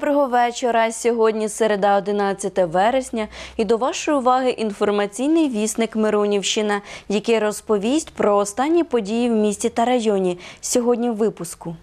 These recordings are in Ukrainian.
Доброго вечора. Сьогодні середа, 11 вересня, і до вашої уваги інформаційний вісник Миронівщина, який розповість про останні події в місті та районі. Сьогодні в випуску.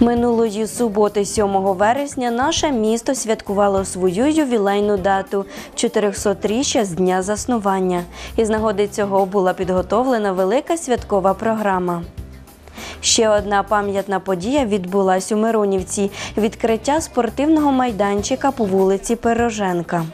Минулої суботи, 7 вересня, наше місто святкувало свою ювілейну дату 400-річчя з дня заснування. Із нагоди цього була підготовлена велика святкова програма. Ще одна пам'ятна подія відбулась у Миронівці відкриття спортивного майданчика по вулиці Пироженка.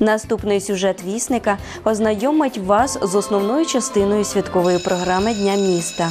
Наступний сюжет вісника ознайомить вас з основною частиною святкової програми Дня міста.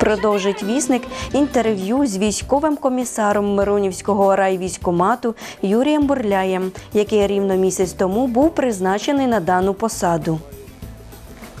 Продовжить вісник інтерв'ю з військовим комісаром Миронівського райвійськомату Юрієм Бурляєм, який рівно місяць тому був призначений на дану посаду.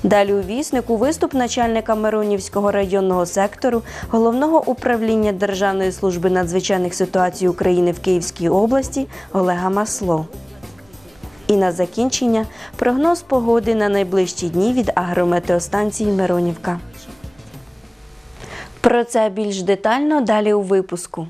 Далі у віснику виступ начальника Миронівського районного сектору головного управління Державної служби надзвичайних ситуацій України в Київській області Олега Масло. І на закінчення прогноз погоди на найближчі дні від агрометеостанції Миронівка. Про це більш детально далі у випуску.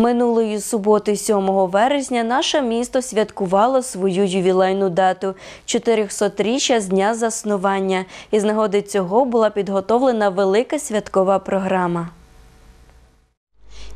Минулої суботи, 7 вересня, наше місто святкувало свою ювілейну дату 400-річчя з дня заснування. І з нагоди цього була підготовлена велика святкова програма.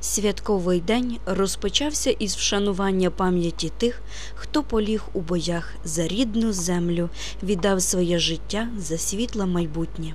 Святковий день розпочався із вшанування пам'яті тих, хто поліг у боях за рідну землю, віддав своє життя за світле майбутнє.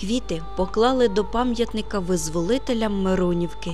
Квіти поклали до пам'ятника визволителям Миронівки,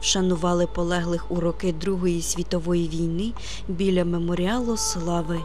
вшанували полеглих у роки Другої світової війни біля меморіалу слави,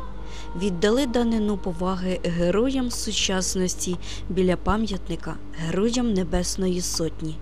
віддали данину поваги героям сучасності біля пам'ятника Героям Небесної Сотні.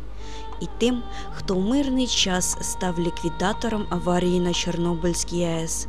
І тим, хто в мирний час став ліквідатором аварії на Чорнобильській АЕС,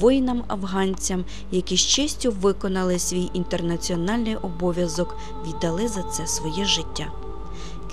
воїнам-афганцям, які з честю виконали свій інтернаціональний обов'язок, віддали за це своє життя.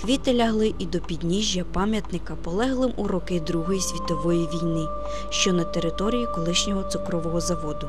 Квіти лягли і до підніжжя пам'ятника полеглим у роки Другої світової війни, що на території колишнього цукрового заводу.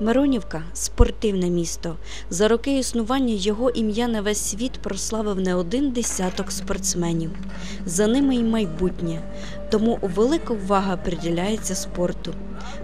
Миронівка спортивне місто. За роки існування його ім'я на весь світ прославив не один десяток спортсменів. За ними й майбутнє. Тому велика увага приділяється спорту.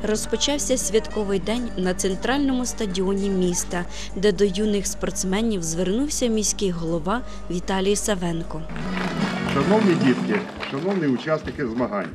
Розпочався святковий день на центральному стадіоні міста, де до юних спортсменів звернувся міський голова Віталій Савенко. Шановні дітки, шановні учасники змагань,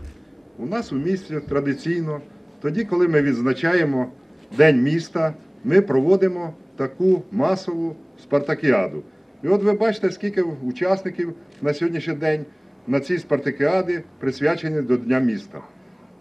у нас у місті традиційно, тоді, коли ми відзначаємо День міста, ми проводимо таку масову спартакіаду. І от ви бачите, скільки учасників на сьогоднішній день на цій спартакіаді присвячені до Дня міста.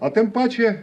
А тим паче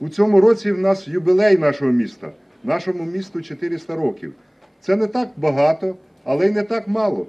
у цьому році в нас юбілей нашого міста, нашому місту 400 років. Це не так багато, але й не так мало.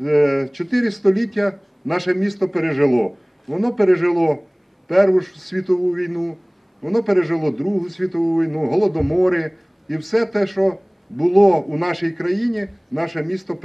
Е, Чотири століття наше місто пережило. Воно пережило Першу світову війну, воно пережило Другу світову війну, голодомори і все те, що було у нашій країні, наше місто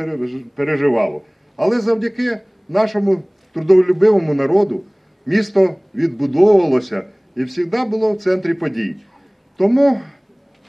переживало. Але завдяки нашому трудолюбивому народу місто відбудовувалося і завжди було в центрі подій. Тому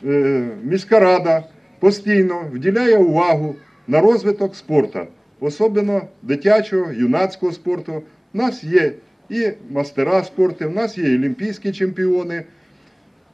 е, міська рада постійно вділяє увагу на розвиток спорту, особливо дитячого, юнацького спорту. У нас є і мастера спорту, у нас є олімпійські чемпіони,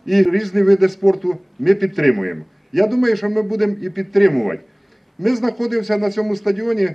і різні види спорту ми підтримуємо. Я думаю, що ми будемо і підтримувати. Ми знаходимося на цьому стадіоні.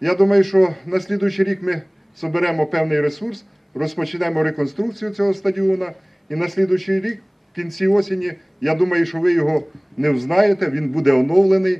Я думаю, що на слідуючий рік ми зберемо певний ресурс, розпочнемо реконструкцію цього стадіона. І на слідуючий рік, в кінці осені, я думаю, що ви його не взнаєте, він буде оновлений,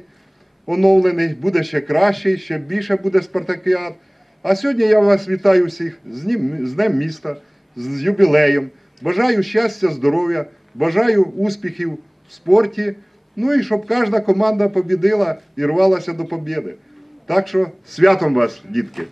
оновлений, буде ще кращий, ще більше буде спартакіад. А сьогодні я вас вітаю всіх з Днем, міста, з юбілеєм. Бажаю щастя, здоров'я, бажаю успіхів в спорті. Ну і щоб кожна команда побідила і рвалася до побіди. Так що святом вас, дітки!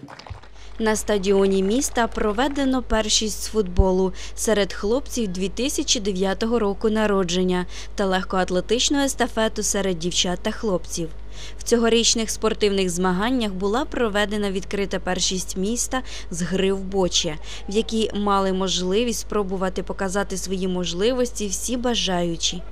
На стадіоні міста проведено першість з футболу серед хлопців 2009 року народження та легкоатлетичну естафету серед дівчат та хлопців. В цьогорічних спортивних змаганнях була проведена відкрита першість міста з гри в боче, в якій мали можливість спробувати показати свої можливості всі бажаючі.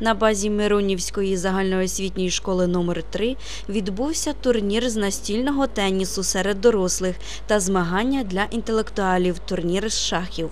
На базі Миронівської загальноосвітньої школи номер 3 відбувся турнір з настільного тенісу серед дорослих та змагання для інтелектуалів турнір з шахів.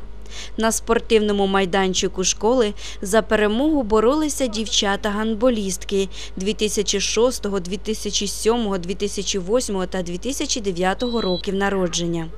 На спортивному майданчику школи за перемогу боролися дівчата-ганболістки 2006, 2007, 2008 та 2009 років народження.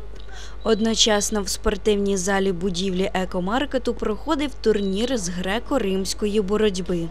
Одночасно в спортивній залі будівлі екомаркету проходив турнір з греко-римської боротьби.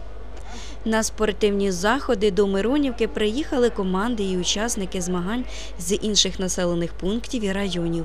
На спортивні заходи до Миронівки приїхали команди і учасники змагань з інших населених пунктів і районів.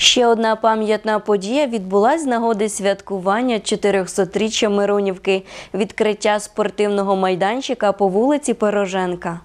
Ще одна пам'ятна подія відбулась з нагоди святкування 400-річчя Миронівки, відкриття спортивного майданчика по вулиці Пороженка.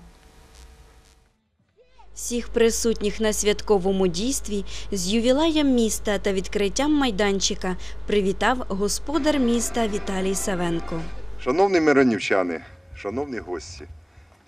Всіх присутніх на святковому дійстві з ювілеєм міста та відкриттям майданчика привітав господар міста Віталій Савенко. Шановні миронівчани, шановні гості,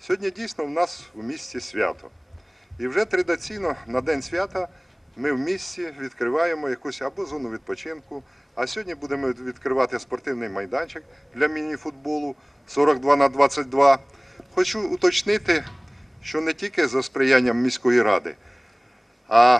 сьогодні дійсно в нас у місті свято. І вже традиційно на День свята ми в місті відкриваємо якусь або зону відпочинку. А сьогодні будемо відкривати спортивний майданчик для міні-футболу 42 на 22. Хочу уточнити, що не тільки за сприянням міської ради, а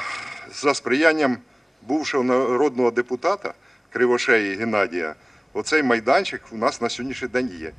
за сприянням бувшого народного депутата Кривошеї Геннадія, оцей майданчик у нас на сьогоднішній день є.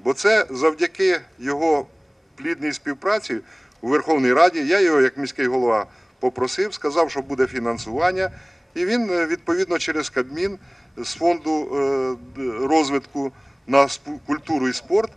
Бо це завдяки його плідній співпраці у Верховній Раді. Я його, як міський голова, попросив, сказав, що буде фінансування. І він е, відповідно через Кабмін з фонду е, розвитку на культуру і спорт.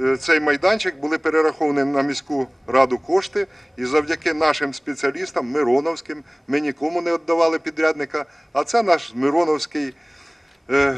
е, Цей майданчик були перераховані на міську раду кошти, і завдяки нашим спеціалістам Мироновським ми нікому не віддавали підрядника. А це наш Мироновський.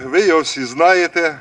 Ви його всі знаєте,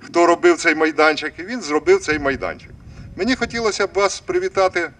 хто робив цей майданчик, і він зробив цей майданчик. Мені хотілося б вас привітати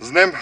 з днем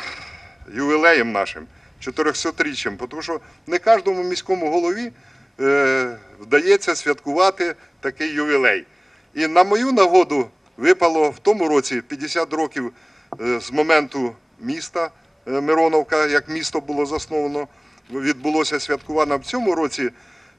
ювілеєм нашим, 400-річчям, тому що не кожному міському голові е, вдається святкувати такий ювілей. І на мою нагоду випало в тому році 50 років е, з моменту міста е, Мироновка, як місто було засновано, відбулося святкування. В цьому році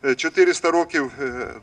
е, 400 років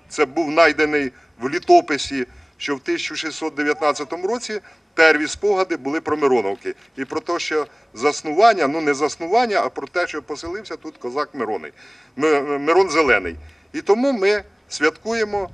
це був найдений в літописі, що в 1619 році перві спогади були про Мироновки. І про те, що заснування, ну не заснування, а про те, що поселився тут козак Мироний, Мирон Зелений. І тому ми святкуємо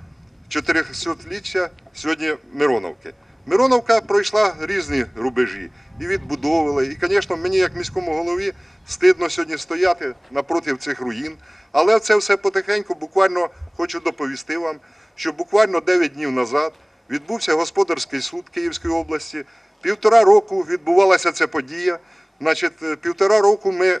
400-ліття сьогодні Мироновки. Мироновка пройшла різні рубежі і відбудовувала. І, звісно, мені, як міському голові, стидно сьогодні стояти напроти цих руїн. Але це все потихеньку, буквально хочу доповісти вам, що буквально 9 днів назад відбувся господарський суд Київської області. Півтора року відбувалася ця подія. Значить, е, півтора року ми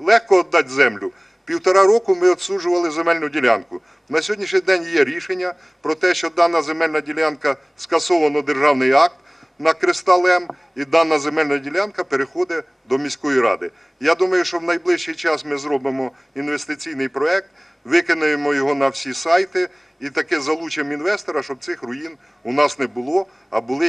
легко віддати землю. Півтора року ми відсуджували земельну ділянку. На сьогоднішній день є рішення про те, що дана земельна ділянка скасовано державний акт на кристалем, і дана земельна ділянка переходить до міської ради. Я думаю, що в найближчий час ми зробимо інвестиційний проект, викинаємо його на всі сайти і таки залучимо інвестора, щоб цих руїн у нас не було, а були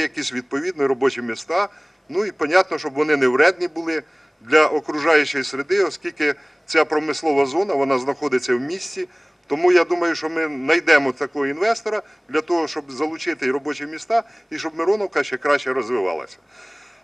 якісь відповідні робочі міста. Ну і понятно, щоб вони не вредні були для окружаючої середи, оскільки ця промислова зона вона знаходиться в місті. Тому я думаю, що ми знайдемо такого інвестора для того, щоб залучити робочі міста, і щоб Мироновка ще краще розвивалася.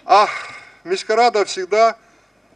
А міська рада завжди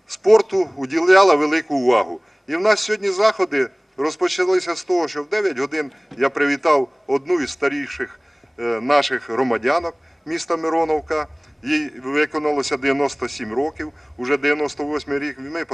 спорту уділяла велику увагу. І в нас сьогодні заходи розпочалися з того, що в 9 годин я привітав одну із старіших е, наших громадянок міста Мироновка. Їй виконалося 97 років, уже 98 рік ми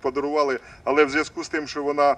подарували, але в зв'язку з тим, що вона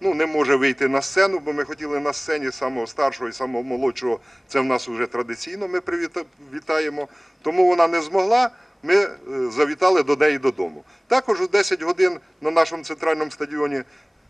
ну, не може вийти на сцену, бо ми хотіли на сцені самого старшого і самого молодшого. Це в нас вже традиційно ми привітаємо. Тому вона не змогла. Ми е, завітали до неї додому. Також у 10 годин на нашому центральному стадіоні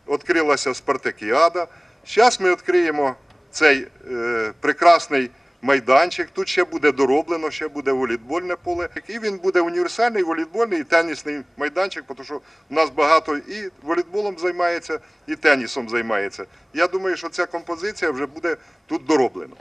відкрилася спартакіада. Зараз ми відкриємо цей е, прекрасний майданчик. Тут ще буде дороблено, ще буде волейбольне поле. І він буде універсальний волейбольний і тенісний майданчик, тому що в нас багато і волейболом займається, і тенісом займається. Я думаю, що ця композиція вже буде тут дороблена.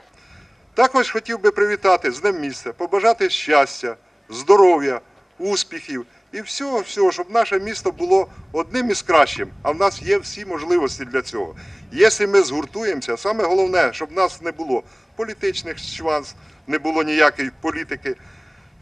Також хотів би привітати з Днем міста, побажати щастя, здоров'я, успіхів і всього, всього, щоб наше місто було одним із кращим. А в нас є всі можливості для цього. Якщо ми згуртуємося, саме головне, щоб в нас не було політичних шванс, не було ніякої політики.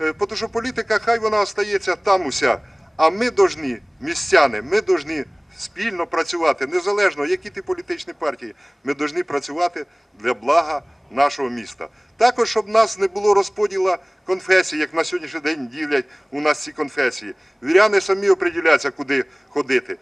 Е, Тому що політика, хай вона остається там уся. А ми повинні, містяни, ми повинні спільно працювати, незалежно, які ти політичні партії, ми повинні працювати для блага нашого міста. Також, щоб в нас не було розподіла конфесій, як на сьогоднішній день ділять у нас ці конфесії. Віряни самі оприділяться, куди ходити.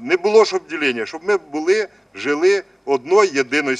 Не було щоб ділення, щоб ми були, жили одною єдиною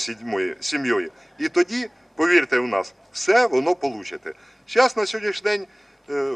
сім'єю-. І тоді, повірте, у нас все воно получите. Зараз на сьогоднішній день е, е,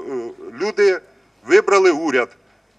люди вибрали уряд,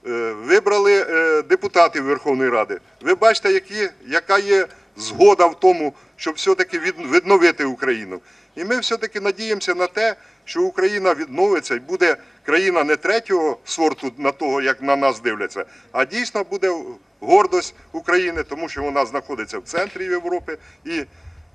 е, вибрали депутатів Верховної Ради. Ви бачите, яка є згода в тому, щоб все-таки відновити Україну. І ми все-таки надіємося на те, що Україна відновиться і буде країна не третього сорту на того, як на нас дивляться, а дійсно буде гордость України, тому що вона знаходиться в центрі Європи. І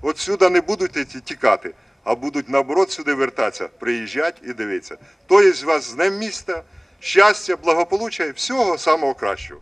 от сюди не будуть тікати, а будуть наоборот сюди вертатися, приїжджати і дивитися. Тобто з вас з Днем міста, щастя, благополуччя і всього самого кращого.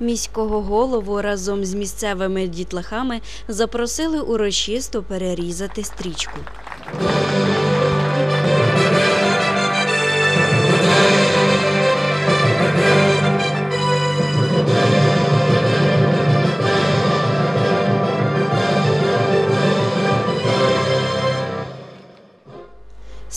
Міського голову разом з місцевими дітлахами запросили урочисто перерізати стрічку.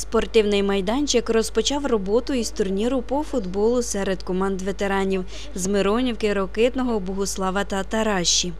Спортивний майданчик розпочав роботу із турніру по футболу серед команд ветеранів з Миронівки, Рокитного, Богуслава та Тараші.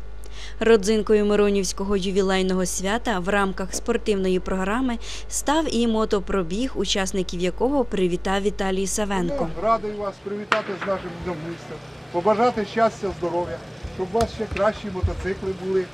Родзинкою Миронівського ювілейного свята в рамках спортивної програми став і мотопробіг, учасників якого привітав Віталій Савенко. Я радий вас привітати з нашим днем міста, побажати щастя, здоров'я, щоб у вас ще кращі мотоцикли були.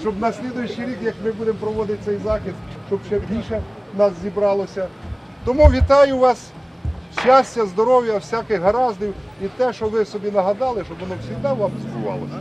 Щоб на слідуючий рік, як ми будемо проводити цей захід, щоб ще більше нас зібралося. Тому вітаю вас, щастя, здоров'я, всяких гараздів і те, що ви собі нагадали, щоб воно завжди вам збувалося.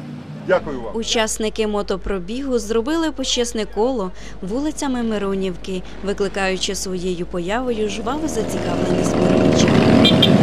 Дякую вам. Учасники мотопробігу зробили почесне коло вулицями Миронівки, викликаючи своєю появою жваву зацікавленість миронівчан.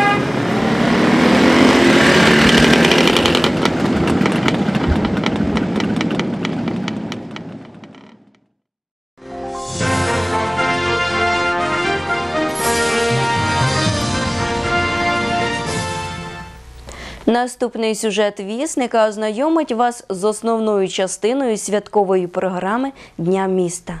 Наступний сюжет вісника ознайомить вас з основною частиною святкової програми Дня міста.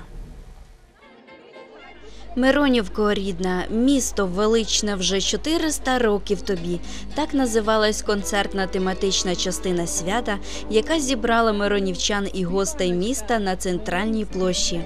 Миронівко рідна, місто величне вже 400 років тобі. Так називалась концертна тематична частина свята, яка зібрала миронівчан і гостей міста на центральній площі.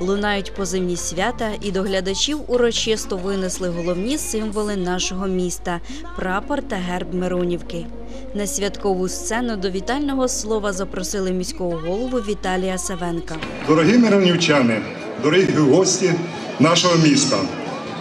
Лунають позивні свята, і до глядачів урочисто винесли головні символи нашого міста прапор та герб Миронівки. На святкову сцену до вітального слова запросили міського голову Віталія Савенка. Дорогі миронівчани, дорогі гості нашого міста.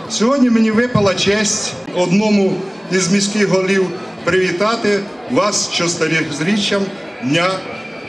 Сьогодні мені випала честь одному із міських голів привітати вас щосторіччям Дня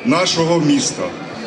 нашого міста.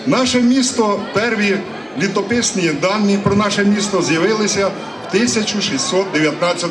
Наше місто, перві літописні дані про наше місто з'явилися в 1619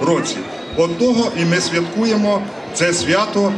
році. От того і ми святкуємо це свято,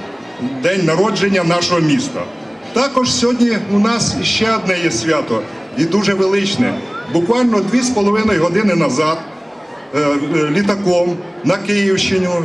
день народження нашого міста. Також сьогодні у нас ще одне є свято і дуже величне. Буквально дві з половиною години назад е, е, літаком на Київщину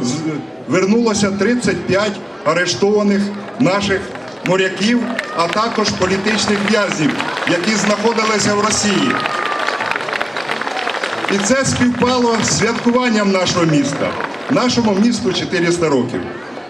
вернулося 35 арештованих наших моряків, а також політичних в'язнів, які знаходилися в Росії. І це співпало з святкуванням нашого міста. Нашому місту 400 років.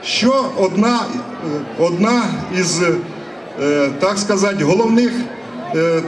Що одна, е, одна із, так сказати, головних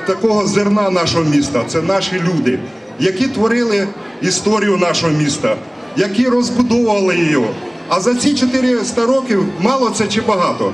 такого зерна нашого міста це наші люди, які творили історію нашого міста, які розбудовували його. А за ці 400 років мало це чи багато?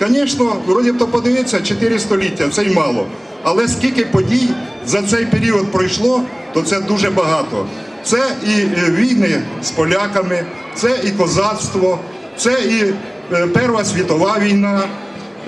Звісно, вроді б то подивитися, 4 століття це й мало. Але скільки подій за цей період пройшло, то це дуже багато. Це і е, війни з поляками, це і козацтво, це і е, Перша світова війна,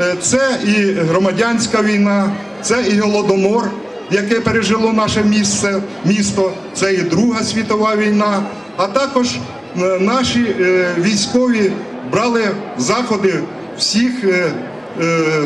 Е, Це і громадянська війна, це і голодомор, яке пережило наше місце, місто, це і Друга світова війна, а також е, наші е, військові брали заходи всіх е,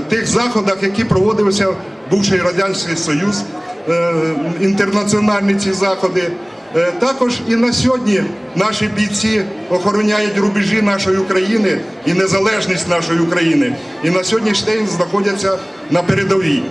тих заходах, які проводилися бувший Радянський Союз, інтернаціональні ці заходи. Також і на сьогодні наші бійці охороняють рубежі нашої України і незалежність нашої України. І на сьогоднішній день знаходяться на передовій.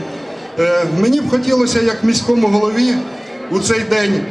Е, Мені б хотілося, як міському голові, у цей день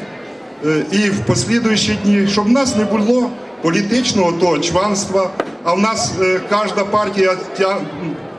е, і в послідуючі дні, щоб в нас не було політичного того чванства, а в нас е, кожна партія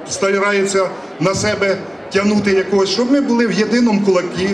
старається на себе тягнути якогось, щоб ми були в єдиному кулакі,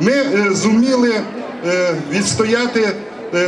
ми зуміли відстояти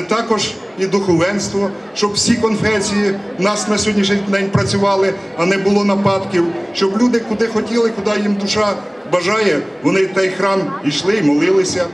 також і духовенство, щоб всі конфесії в нас на сьогоднішній день працювали, а не було нападків, щоб люди куди хотіли, куди їм душа бажає, вони в той храм йшли і молилися.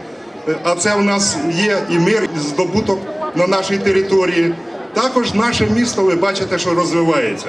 Е, А це у нас є і мир, і здобуток на нашій території. Також наше місто, ви бачите, що розвивається.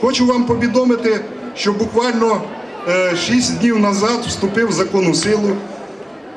Хочу вам повідомити, що буквально е, 6 днів назад вступив закон у силу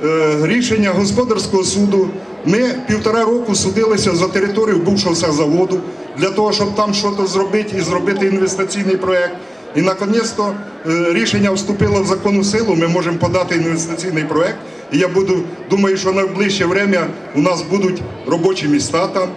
е, рішення господарського суду. Ми півтора року судилися за територію бувшого заводу для того, щоб там щось зробити і зробити інвестиційний проєкт. І наконець-то е, рішення вступило в законну силу. Ми можемо подати інвестиційний проєкт. І я буду думаю, що на найближче время у нас будуть робочі міста там.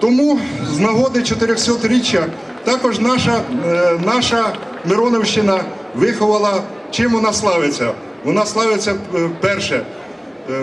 Тому з нагоди 400-річчя також наша, е, наша Мироновщина виховала, чим вона славиться. Вона славиться е, перше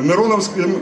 Мироновським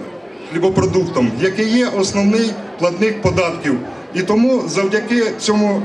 хлібопродуктом, який є основний платник податків. І тому завдяки цьому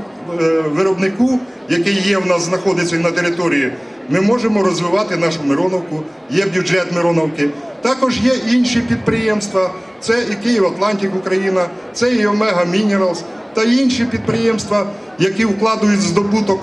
виробнику, який є в нас знаходиться на території, ми можемо розвивати нашу Мироновку, є бюджет Мироновки. Також є інші підприємства, це і Київ Атлантик Україна, це і Омега Мінералс та інші підприємства, які вкладають здобуток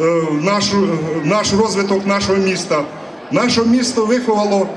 е, в наш розвиток нашого міста. Наше місто виховало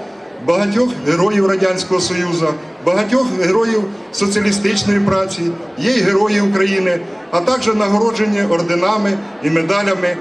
багатьох героїв Радянського Союзу, багатьох героїв соціалістичної праці, є й герої України, а також нагороджені орденами і медалями.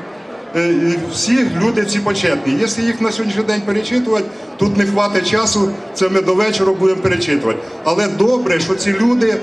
Е, Всі люди ці почетні. Якщо їх на сьогоднішній день перечитувати, тут не хватить часу, це ми до вечора будемо перечитувати. Але добре, що ці люди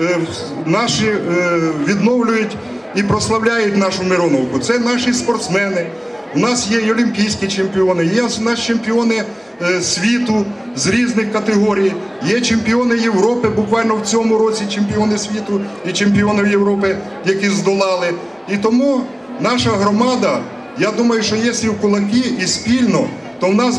е, наші е, відновлюють і прославляють нашу Мироновку. Це наші спортсмени. У нас є і олімпійські чемпіони, є у нас чемпіони е, світу з різних категорій, є чемпіони Європи, буквально в цьому році чемпіони світу і чемпіони Європи, які здолали. І тому наша громада, я думаю, що якщо в кулаки і спільно, то в нас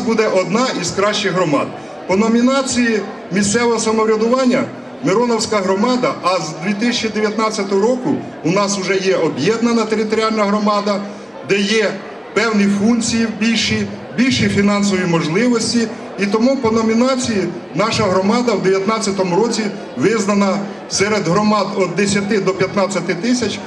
буде одна із кращих громад. По номінації місцевого самоврядування Мироновська громада, а з 2019 року у нас вже є об'єднана територіальна громада, де є певні функції більші, більші фінансові можливості. І тому по номінації наша громада в 2019 році визнана серед громад від 10 до 15 тисяч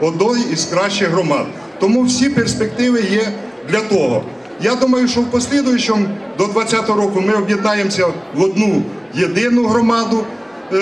одною із кращих громад. Тому всі перспективи є для того. Я думаю, що в послідуючому до 2020 року ми об'єднаємося в одну єдину громаду. Е,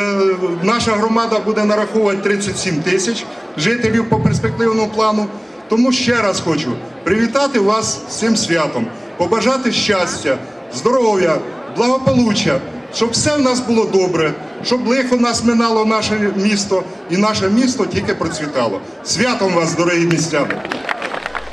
Наша громада буде нараховувати 37 тисяч жителів по перспективному плану. Тому ще раз хочу привітати вас з цим святом, побажати щастя, здоров'я, благополуччя, щоб все в нас було добре, щоб лихо нас минало наше місто і наше місто тільки процвітало. Святом вас, дорогі містяни!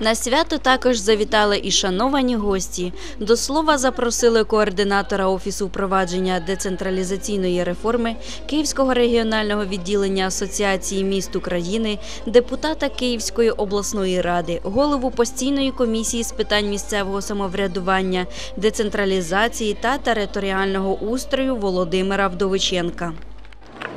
На свято також завітали і шановані гості. До слова запросили координатора Офісу впровадження децентралізаційної реформи Київського регіонального відділення Асоціації міст України, депутата Київської обласної ради, голову постійної комісії з питань місцевого самоврядування, децентралізації та територіального устрою Володимира Вдовиченка.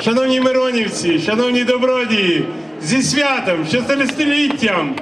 Шановні миронівці, шановні добродії, зі святом, щастоліттям,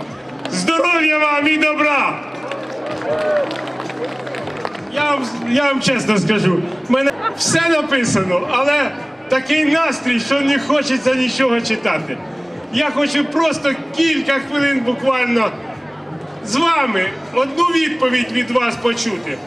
здоров'я вам і добра! Я вам, я вам чесно скажу, в мене все написано, але такий настрій, що не хочеться нічого читати. Я хочу просто кілька хвилин буквально з вами одну відповідь від вас почути.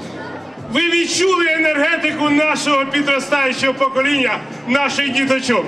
Ви відчули енергетику нашого підростаючого покоління, наших діточок.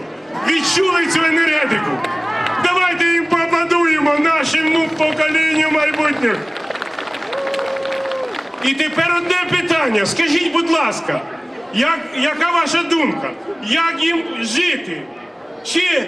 Відчули цю енергетику. Давайте їм поаплодуємо. даруємо нашому поколінню майбутніх. І тепер одне питання. Скажіть, будь ласка, як, яка ваша думка? Як їм жити? Чи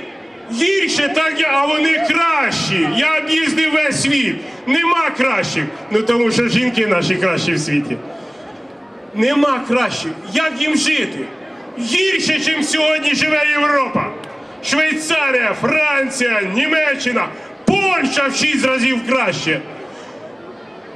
гірше так, а вони кращі? Я об'їздив весь світ. Нема кращих. Ну тому що жінки наші кращі в світі. Нема кращих. Як їм жити? Гірше, ніж сьогодні живе Європа. Швейцарія, Франція, Німеччина, Польща в шість разів краще.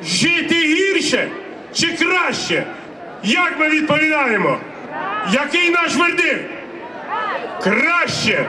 Жити гірше чи краще? Як ми відповідаємо? Який наш вердикт? Краще.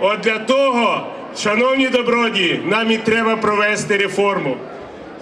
От для того, шановні добродії, нам і треба провести реформу.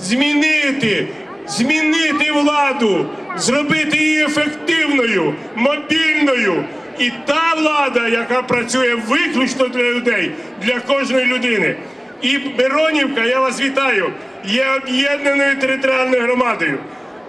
Змінити, змінити владу, зробити її ефективною, мобільною. І та влада, яка працює виключно для людей, для кожної людини. І Миронівка, я вас вітаю, є об'єднаною територіальною громадою.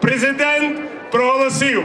Президент проголосив,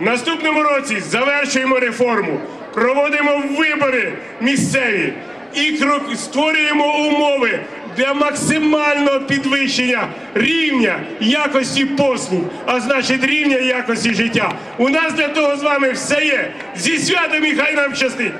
в наступному році завершуємо реформу, проводимо вибори місцеві і створюємо умови для максимального підвищення рівня якості послуг, а значить рівня якості життя. У нас для того з вами все є. Зі святом і хай нам щастить!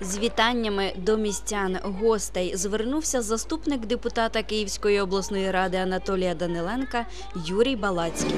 З вітаннями до містян гостей звернувся заступник депутата Київської обласної ради Анатолія Даниленка Юрій Балацький.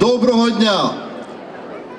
Доброго дня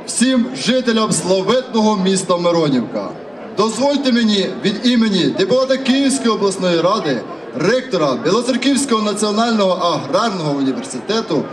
всім жителям славетного міста Миронівка. Дозвольте мені від імені депутата Київської обласної ради, ректора Білоцерківського національного аграрного університету,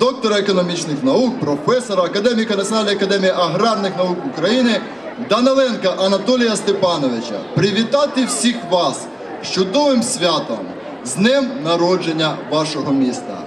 доктора економічних наук, професора, академіка Національної академії аграрних наук України Даниленка Анатолія Степановича привітати всіх вас з чудовим святом, з днем народження вашого міста.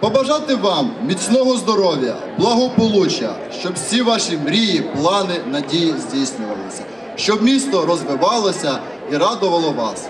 Побажати вам міцного здоров'я, благополуччя, щоб всі ваші мрії, плани, надії здійснювалися, щоб місто розвивалося і радувало вас.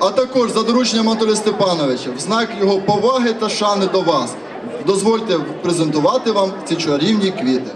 А також за дорученням Анатолія Степановича, в знак його поваги та шани до вас, дозвольте презентувати вам ці чарівні квіти.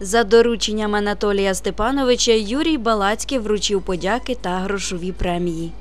За дорученням Анатолія Степановича Юрій Балацький вручив подяки та грошові премії.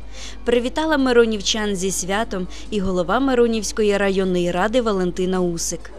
Привітала миронівчан зі святом і голова Миронівської районної ради Валентина Усик.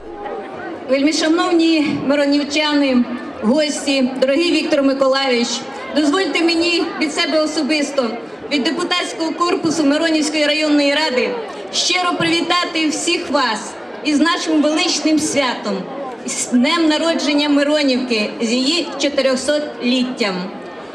Вельмишановні миронівчани, гості, дорогий Віктор Миколайович, дозвольте мені від себе особисто, від депутатського корпусу Миронівської районної ради щиро привітати всіх вас із нашим величним святом, з днем народження Миронівки, з її 400-літтям.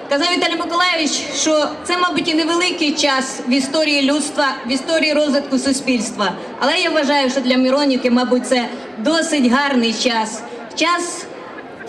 Казав Віталій Миколаївич, що це, мабуть, і невеликий час в історії людства, в історії розвитку суспільства. Але я вважаю, що для Миронівки, мабуть, це досить гарний час. Час,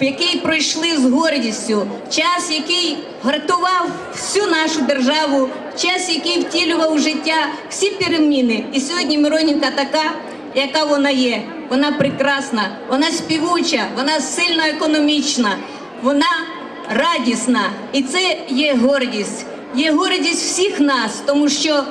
який пройшли з гордістю, час, який гартував всю нашу державу, час, який втілював життя всі переміни. І сьогодні Миронівка така, яка вона є. Вона прекрасна, вона співуча, вона сильно економічна, вона радісна, і це є гордість. Є гордість всіх нас, тому що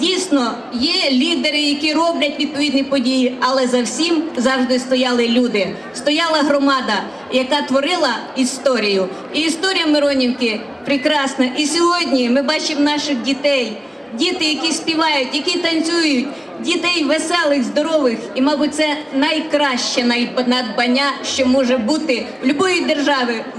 дійсно є лідери, які роблять відповідні події, але за всім завжди стояли люди. Стояла громада, яка творила історію. І історія Миронівки прекрасна. І сьогодні ми бачимо наших дітей, діти, які співають, які танцюють. Дітей веселих, здорових, і, мабуть, це найкраще надбання, що може бути в будь-якої держави, в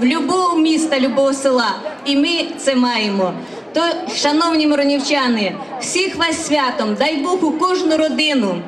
будь-якого міста, будь-якого села. І ми це маємо. То, шановні миронівчани, всіх вас святом, дай Бог у кожну родину.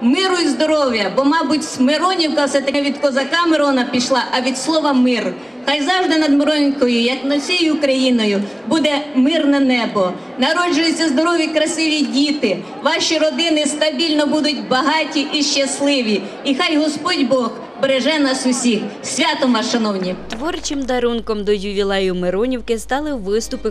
Миру і здоров'я, бо, мабуть, Миронівка все таки від козака Мирона пішла, а від слова мир. Хай завжди над Миронівкою, як над всією Україною, буде мирне небо. Народжуються здорові, красиві діти. Ваші родини стабільно будуть багаті і щасливі. І хай Господь Бог береже нас усіх. Святом вас, шановні! Творчим дарунком до ювілею Миронівки стали виступи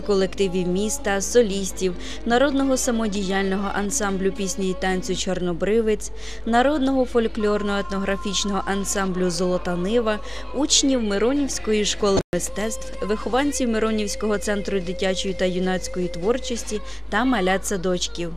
колективів міста, солістів, народного самодіяльного ансамблю пісні і танцю Чорнобривець, народного фольклорно-етнографічного ансамблю Золота Нива, учнів Миронівської школи мистецтв, вихованців Миронівського центру дитячої та юнацької творчості та малят садочків.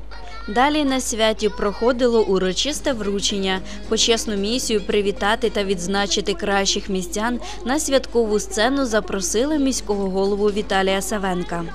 Далі на святі проходило урочисте вручення, почесну місію привітати та відзначити кращих містян на святкову сцену запросили міського голову Віталія Савенка.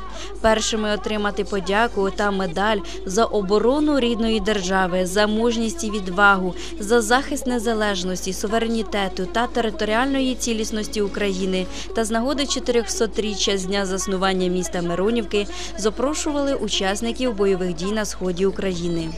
Першими отримати подяку та медаль за оборону рідної держави, за мужність і відвагу, за захист незалежності, суверенітету та територіальної цілісності України та з нагоди 400-річчя з дня заснування міста Миронівки запрошували учасників бойових дій на сході України. України.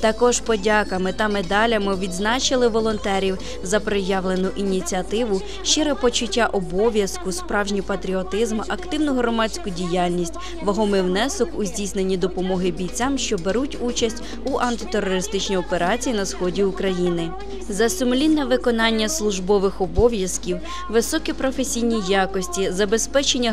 Також подяками та медалями відзначили волонтерів за проявлену ініціативу, щире почуття обов'язку, справжній патріотизм, активну громадську діяльність, вагомий внесок у здійсненні допомоги бійцям, що беруть участь у антитерористичній операції на сході України. За сумлінне виконання службових обов'язків, високі професійні якості, забезпечення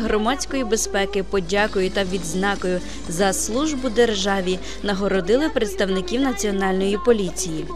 громадської безпеки, подякою та відзнакою за службу державі нагородили представників національної поліції.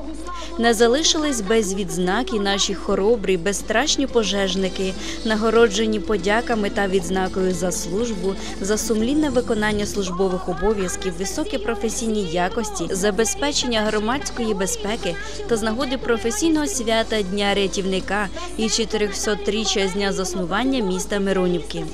Не залишились без відзнак і наші хоробрі, безстрашні пожежники, нагороджені подяками та відзнакою за службу, за сумлінне виконання службових обов'язків, високі професійні якості, забезпечення громадської безпеки та з нагоди професійного свята Дня рятівника і 400-річчя з дня заснування міста Миронівки.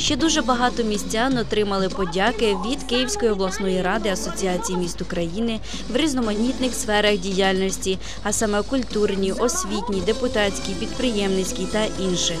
Ще дуже багато містян отримали подяки від Київської обласної ради Асоціації міст України в різноманітних сферах діяльності, а саме культурній, освітній, депутатській, підприємницькій та інших.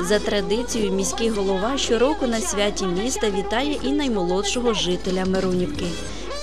За традицією, міський голова щороку на святі міста вітає і наймолодшого жителя Миронівки.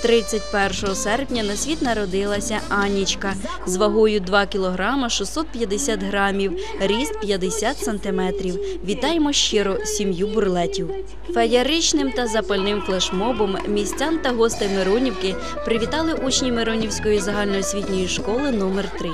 31 серпня на світ народилася Анічка з вагою 2 кг 650 грамів, ріст 50 сантиметрів. Вітаємо щиро сім'ю бурлетів. Феєричним та запальним флешмобом містян та гостей Миронівки привітали учні Миронівської загальноосвітньої школи номер 3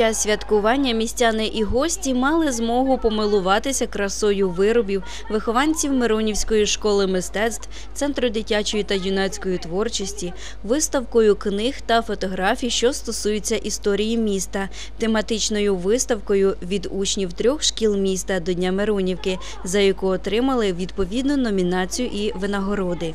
час святкування містяни і гості мали змогу помилуватися красою виробів вихованців Миронівської школи мистецтв, Центру дитячої та юнацької творчості, виставкою книг та фотографій, що стосуються історії міста, тематичною виставкою від учнів трьох шкіл міста до Дня Миронівки, за яку отримали відповідну номінацію і винагороди.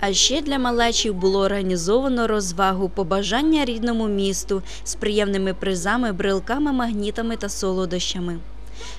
А ще для малечів було організовано розвагу побажання рідному місту з приємними призами, брелками, магнітами та солодощами.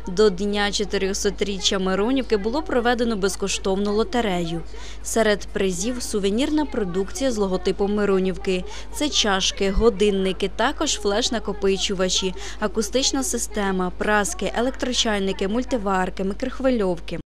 До дня 400-річчя Миронівки було проведено безкоштовну лотерею. Серед призів сувенірна продукція з логотипом Миронівки. Це чашки, годинники, також флеш-накопичувачі, акустична система, праски, електрочайники, мультиварки, мікрохвильовки.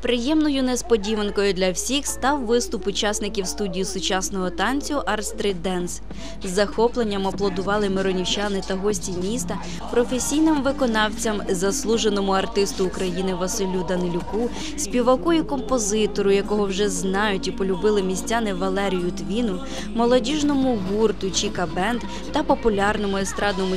Приємною несподіванкою для всіх став виступ учасників студії сучасного танцю Art Dance. З захопленням аплодували миронівчани та гості міста, професійним виконавцям, заслуженому артисту України Василю Данилюку, співаку і композитору, якого вже знають і полюбили містяни Валерію Твіну, молодіжному гурту Чіка Бенд та популярному естрадному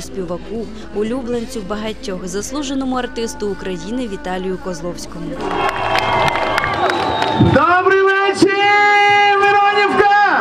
співаку, улюбленцю багатьох, заслуженому артисту України Віталію Козловському. Добрий вечір, Миронівка!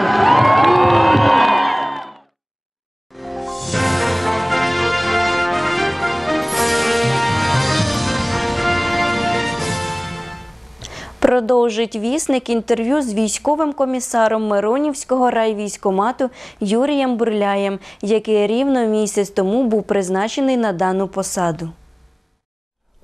Продовжить вісник інтерв'ю з військовим комісаром Миронівського райвійськомату Юрієм Бурляєм, який рівно місяць тому був призначений на дану посаду.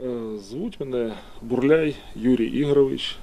Е, Звуть мене Бурляй Юрій Ігорович,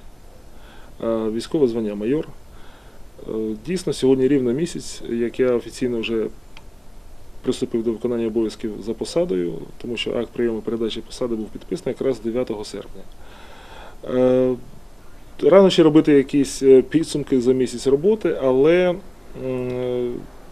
військове звання майор. Е, Дійсно, сьогодні рівно місяць, як я офіційно вже приступив до виконання обов'язків за посадою, тому що акт прийому передачі посади був підписаний якраз 9 серпня. Е, Рано ще робити якісь е, підсумки за місяць роботи, але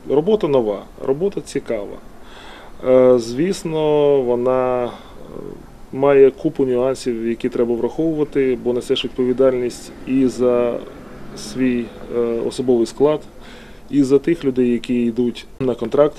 робота нова, робота цікава. Е, Звісно, вона е, має купу нюансів, які треба враховувати, бо несеш відповідальність і за свій е, особовий склад, і за тих людей, які йдуть на контракт,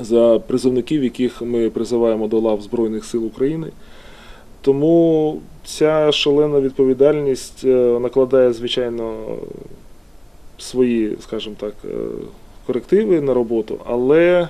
за призовників, яких ми призиваємо до лав Збройних сил України. Тому ця шалена відповідальність е, накладає, звичайно, свої, скажімо так, е, корективи на роботу, але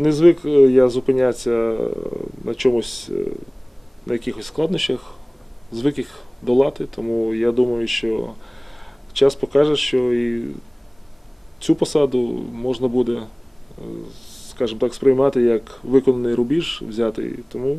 не звик е, я зупинятися на чомусь, е, на якихось складнощах, звик їх долати, тому я думаю, що час покаже, що і цю посаду можна буде, е, скажімо так, сприймати як виконаний рубіж взятий. Тому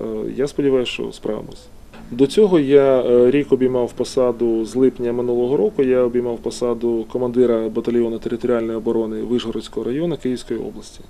е, я сподіваюся, що справимось. До цього я е, рік обіймав посаду з липня минулого року. Я обіймав посаду командира батальйону територіальної оборони Вишгородського району Київської області.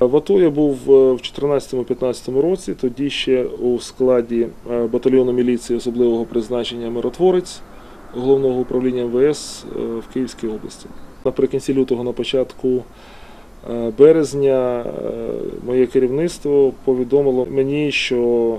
В АТО я був е, в 2014-2015 році, тоді ще у складі е, батальйону міліції особливого призначення Миротворець головного управління МВС в Київській області. Наприкінці лютого, на початку березня, моє керівництво повідомило мені, що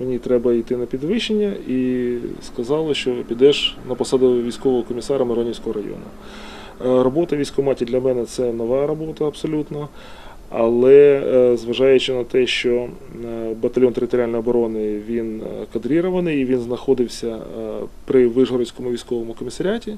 мені треба йти на підвищення, і сказали, що підеш на посаду військового комісара Миронівського району. Е, Робота в військкоматі для мене це нова робота абсолютно. Але е, зважаючи на те, що е, батальйон територіальної оборони він кадрірований і він знаходився при Вишгородському військовому комісаріаті,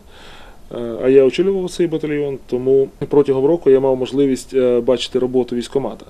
а я очолював цей батальйон, тому протягом року я мав можливість бачити роботу військкомата.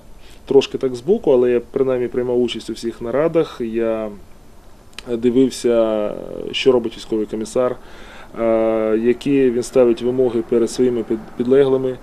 Трошки так збоку, але я принаймні приймав участь у всіх нарадах. Я дивився, що робить військовий комісар, е, які він ставить вимоги перед своїми підлеглими,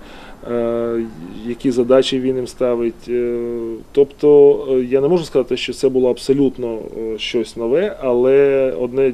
е, які задачі він їм ставить. Е, Тобто я не можу сказати, що це було абсолютно щось нове, але одне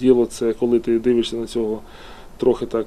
діло це коли ти дивишся на цього трохи так,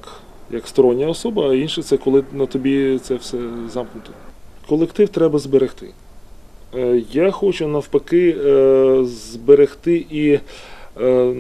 як стороння особа, а інше це коли на тобі це все замкнуто. Колектив треба зберегти. Е, Я хочу навпаки е, зберегти і е,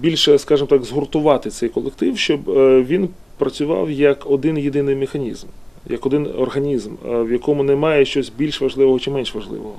більше, скажімо так, згуртувати цей колектив, щоб він працював як один єдиний механізм, як один організм, в якому немає щось більш важливого чи менш важливого.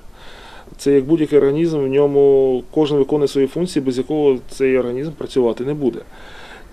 Це як будь-який організм, в ньому кожен виконує свої функції, без якого цей організм працювати не буде.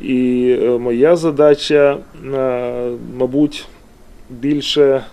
І моя задача, мабуть, більше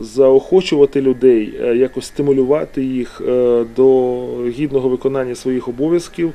заохочувати людей, е, якось стимулювати їх е, до гідного виконання своїх обов'язків,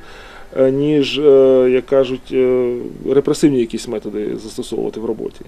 е, ніж, як кажуть, репресивні якісь методи застосовувати в роботі.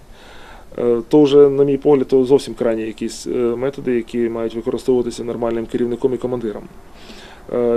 То вже, на мій погляд, то зовсім крайні якісь методи, які мають використовуватися нормальним керівником і командиром.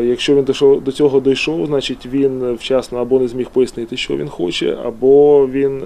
Якщо він до цього дійшов, значить він вчасно або не зміг пояснити, що він хоче, або він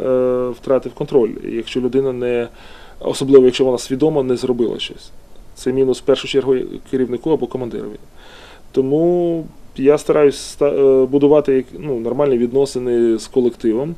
втратив контроль. Якщо людина не, особливо якщо вона свідомо не зробила щось. Це мінус в першу чергу керівнику або командирові. Тому я стараюсь е, будувати ну, нормальні відносини з колективом,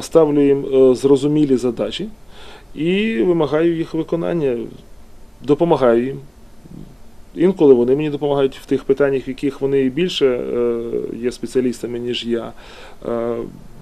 ставлю їм е, зрозумілі задачі і вимагаю їх виконання, допомагаю їм. Інколи вони мені допомагають в тих питаннях, в яких вони більше е, є спеціалістами, ніж я.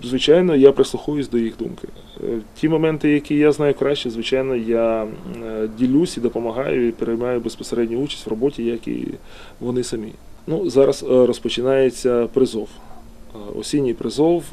Звичайно, я прислухаюсь до їх думки. Е, Ті моменти, які я знаю краще, звичайно, я е, ділюсь і допомагаю і приймаю безпосередню участь в роботі, як і вони самі. Ну, зараз е, розпочинається призов. Осінній призов.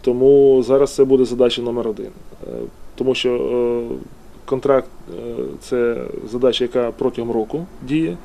Тому зараз це буде задача номер один. Тому що контракт це задача, яка протягом року діє.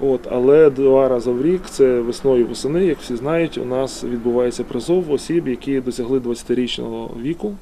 От, але два рази в рік, це весною восени, як всі знають, у нас відбувається призов осіб, які досягли 20-річного віку.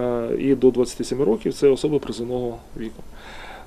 Е, І до 27 років це особи призовного віку.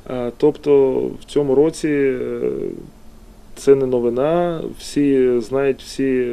Е, Тобто в цьому році е, це не новина. Всі знають, всі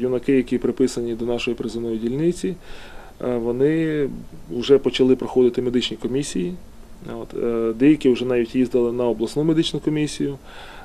юнаки, які приписані до нашої призовної дільниці, вони вже почали проходити медичні комісії. От, деякі вже навіть їздили на обласну медичну комісію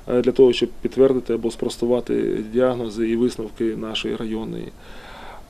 для того, щоб підтвердити або спростувати діагнози і висновки нашої районної.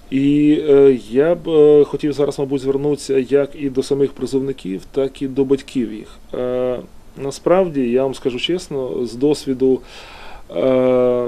І е, я б е, хотів зараз, мабуть, звернутися як і до самих призовників, так і до батьків їх. Е, насправді, я вам скажу чесно, з досвіду, е,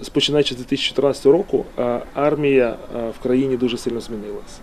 з починаючи з 2014 року, е, армія е, в країні дуже сильно змінилася.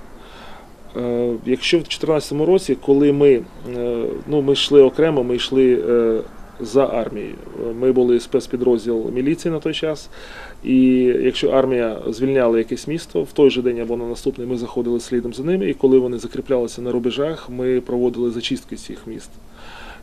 Е, Якщо в 2014 році, коли ми, е, ну, ми йшли окремо, ми йшли е, за армією. Е, Ми були спецпідрозділ міліції на той час. І якщо армія звільняла якесь місто, в той же день або на наступний ми заходили слідом за ними, і коли вони закріплялися на рубежах, ми проводили зачистки цих міст.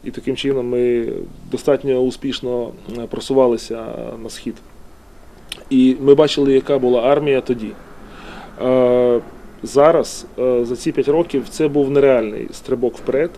І таким чином ми достатньо успішно е, просувалися на схід. І ми бачили, яка була армія тоді. Е, Зараз, е, за ці 5 років, це був нереальний стрибок вперед,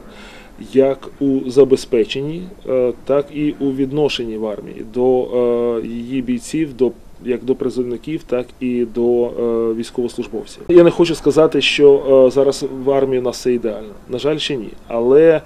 як у забезпеченні, е, так і у відношенні в армії до е, її бійців, до як до призовників, так і до е, військовослужбовців. Я не хочу сказати, що зараз в армії у нас все ідеально. На жаль, ще ні. Але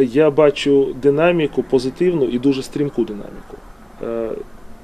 я бачу динаміку позитивну і дуже стрімку динаміку.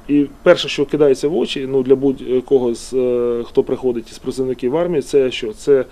І перше, що кидається в очі, ну для будь-кого з хто приходить із призовників в армію, це що? Це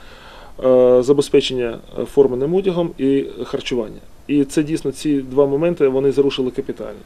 забезпечення е, форменим одягом і харчування. І це дійсно ці два моменти вони зарушили капітально.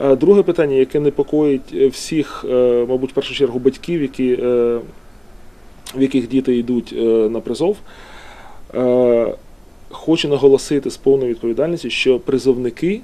Е, Друге питання, яке непокоїть е, всіх, мабуть, в першу чергу батьків, які, в яких діти йдуть на призов. Хочу наголосити з повною відповідальністю, що призовники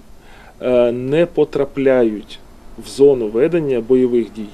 не потрапляють в зону ведення бойових дій.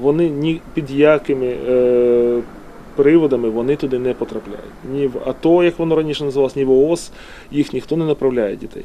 Вони ні під якими приводами вони туди не потрапляють. Ні в АТО, як воно раніше називалось, ні в ООС, їх ніхто не направляє дітей.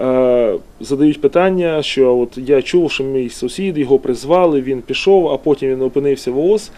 Е, задають питання, що от я чув, що мій сусід його призвали, він пішов, а потім він опинився в ООС.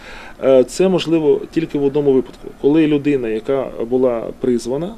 Е, це можливо тільки в одному випадку, коли людина, яка була призвана,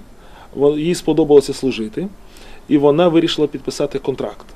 їй сподобалося служити, і вона вирішила підписати контракт.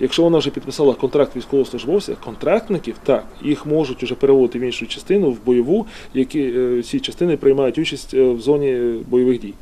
Якщо вона вже підписала контракт військовослужбовця, контрактників, так, їх можуть вже переводити в іншу частину, в бойову, які е, ці частини приймають участь е, в зоні бойових дій.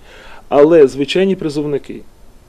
Але звичайні призовники,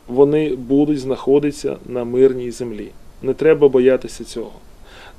вони будуть знаходитися на мирній землі. Не треба боятися цього.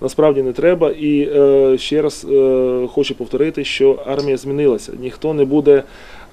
Насправді не треба. І е, ще раз е, хочу повторити, що армія змінилася. Ніхто не буде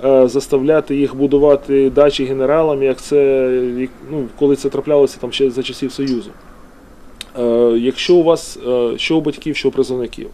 заставляти їх будувати дачі генералам, як це ну, коли це траплялося там ще за часів Союзу. Е, якщо у вас, е, що у батьків, що у призовників,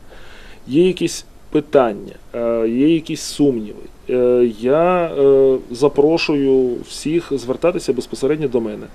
є якісь питання, е, є якісь сумніви, е, я е, запрошую всіх звертатися безпосередньо до мене.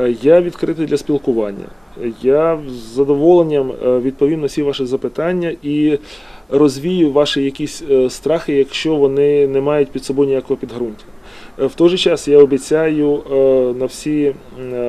Е, Я відкритий для спілкування. Я з задоволенням е, відповім на всі ваші запитання і розвію ваші якісь е, страхи, якщо вони не мають під собою ніякого підґрунтя. Е, В той же час я обіцяю е, на всі,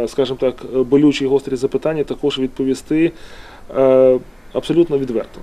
скажімо так, болючі і гострі запитання також відповісти абсолютно відверто.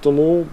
Тому,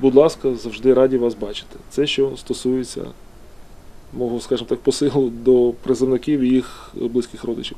будь ласка, завжди раді вас бачити. Це що стосується мого, скажімо так, посилу до призовників і їх близьких родичів.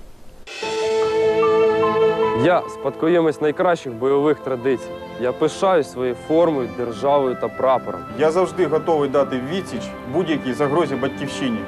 Я спадкоємець найкращих бойових традицій. Я пишаюсь своєю формою, державою та прапором. Я завжди готовий дати відсіч будь-якій загрозі батьківщині.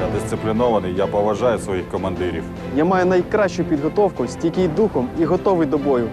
Я дисциплінований, я поважаю своїх командирів. Я маю найкращу підготовку, стійкий духом і готовий до бою.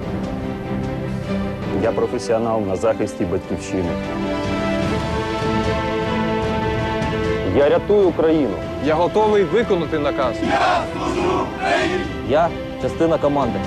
Я професіонал на захисті батьківщини. Я рятую Україну. Я готовий виконати наказ. Я служу Україні! Я частина команди.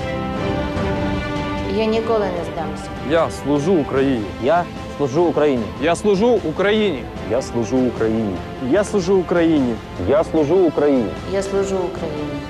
Я ніколи не здамся. Я служу Україні. Я служу Україні. Я служу Україні. Я служу Україні. Я служу Україні. Я служу Україні. Я служу Україні.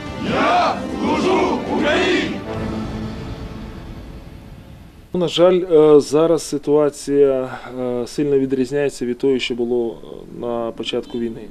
Ну, На жаль, е, зараз ситуація е, сильно відрізняється від того, що було е, на початку війни.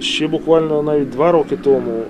Ще буквально навіть два роки тому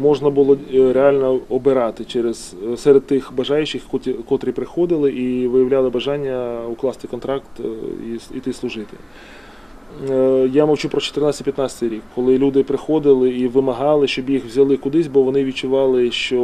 можна було реально обирати через серед тих бажаючих, котрі приходили і виявляли бажання укласти контракт і іти служити. Е, Я мовчу про 14-15 рік, коли люди приходили і вимагали, щоб їх взяли кудись, бо вони відчували, що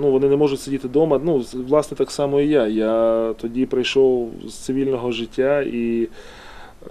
ну, вони не можуть сидіти вдома. Ну, власне, так само і я. Я тоді прийшов з цивільного життя і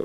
е,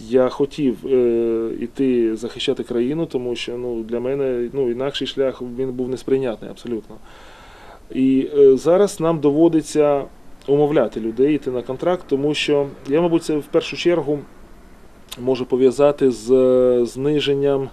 я хотів е, іти захищати країну, тому що ну, для мене ну, інакший шлях він був несприйнятний абсолютно. І е, зараз нам доводиться умовляти людей йти на контракт, тому що я, мабуть, це в першу чергу можу пов'язати з е, зниженням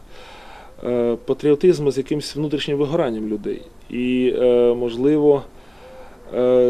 е, патріотизму з якимось внутрішнім вигоранням людей. І, е, можливо,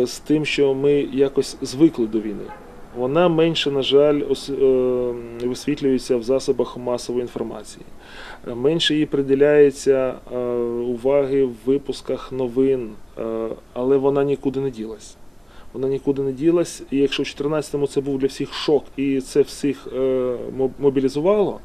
з тим, що ми якось звикли до війни. Вона менше, на жаль, висвітлюється в засобах масової інформації. Менше їй приділяється уваги в випусках новин, але вона нікуди не ділась. Вона нікуди не ділась, і якщо в 14-му це був для всіх шок, і це всіх е, мобілізувало,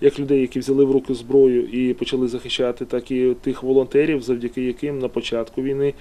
як людей, які взяли в руки зброю і почали захищати, так і тих волонтерів, завдяки яким на початку війни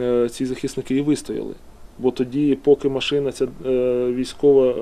е, ці захисники і вистояли. Бо тоді, поки машина ця е, військова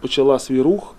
почала свій рух,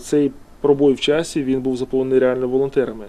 цей пробой в часі він був заповнений реально волонтерами.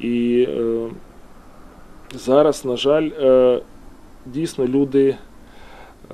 І зараз, на жаль, дійсно люди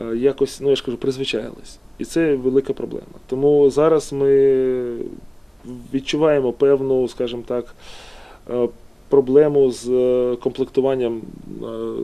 е, якось, ну я ж кажу, призвичаїлись. І це велика проблема. Тому зараз ми відчуваємо певну, скажімо так, е, проблему з е, комплектуванням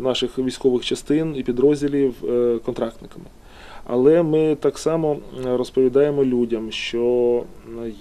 наших військових частин і підрозділів контрактниками. Але ми так само розповідаємо людям, що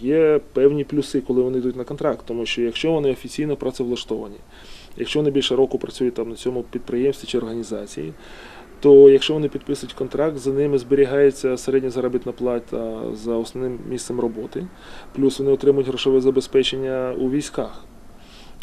є певні плюси, коли вони йдуть на контракт, тому що якщо вони офіційно працевлаштовані, якщо вони більше року працюють там на цьому підприємстві чи організації, то якщо вони підписують контракт, за ними зберігається середня заробітна плата за основним місцем роботи, плюс вони отримують грошове забезпечення у військах.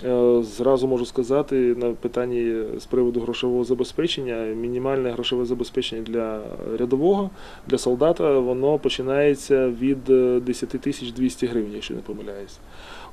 Е, Зразу можу сказати на питанні з приводу грошового забезпечення. Мінімальне грошове забезпечення для рядового, для солдата, воно починається від е, 10 тисяч 200 гривень, якщо не помиляюсь.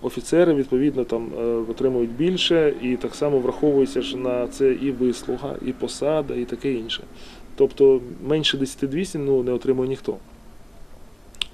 Офіцери, відповідно, там е, отримують більше, і так само враховується ж на це і вислуга, і посада, і таке інше. Тобто менше 10 200 ну, не отримує ніхто.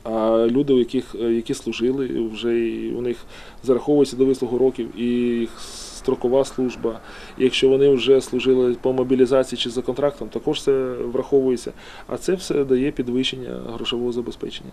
А люди, у яких, е, які служили, вже і у них зараховується до вислугу років і їх строкова служба. І якщо вони вже служили по мобілізації чи за контрактом, також це враховується. А це все дає підвищення грошового забезпечення.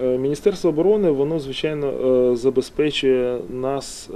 Е, Міністерство оборони, воно, звичайно, е, забезпечує нас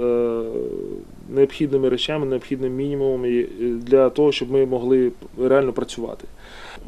необхідними речами, необхідним мінімумом для того, щоб ми могли реально працювати.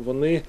Вони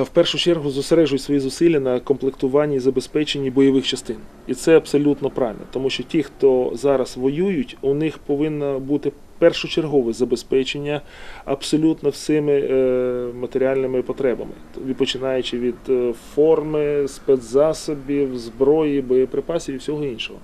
в першу чергу зосереджують свої зусилля на комплектуванні і забезпеченні бойових частин. І це абсолютно правильно, тому що ті, хто зараз воюють, у них повинно бути першочергове забезпечення абсолютно всіми е, матеріальними потребами, починаючи від е, форми, спецзасобів, зброї, боєприпасів і всього іншого.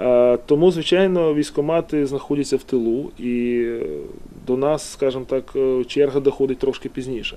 Е, Тому, звичайно, військомати знаходяться в тилу, і е, до нас, скажімо так, е, черга доходить трошки пізніше.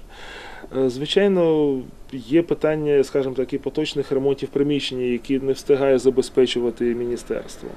Е, Звичайно, є питання, скажімо так, і поточних ремонтів приміщення, які не встигає забезпечувати міністерство.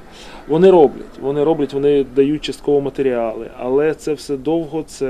Вони роблять, вони роблять, вони дають частково матеріали, але це все довго, це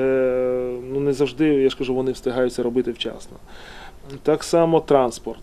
ну не завжди, я ж кажу, вони встигають це робити вчасно. Так само транспорт.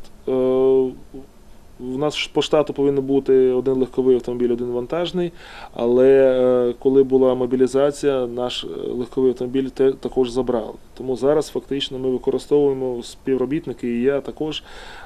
У нас по штату повинен бути один легковий автомобіль, один вантажний. Але е, коли була мобілізація, наш е, легковий автомобіль також забрали. Тому зараз фактично ми використовуємо співробітники і я також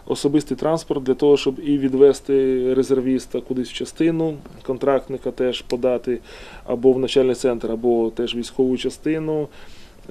особистий транспорт для того, щоб і відвести резервіста кудись в частину, контрактника теж подати або в начальний центр, або теж військову частину.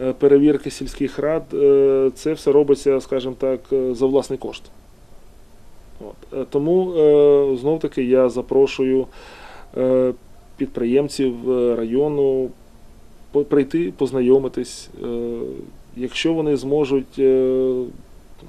Е, Перевірки сільських рад, це все робиться, скажімо так, за власний кошт. От. Е, Тому е, знов таки я запрошую е, підприємців району прийти, познайомитись. Якщо вони зможуть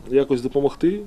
якось допомогти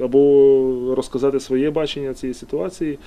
або розказати своє бачення цієї ситуації,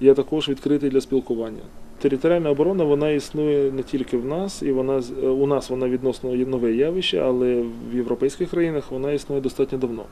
я також відкритий для спілкування. Територіальна оборона вона існує не тільки в нас, і вона у нас вона відносно нове явище, але в європейських країнах вона існує достатньо давно.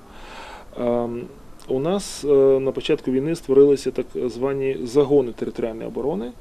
У нас е, на початку війни створилися так звані загони територіальної оборони.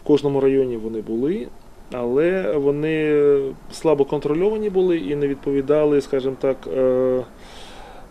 В кожному районі вони були, але вони слабо контрольовані були і не відповідали, скажімо так, е,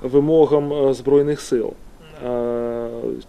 вимогам е, Збройних сил.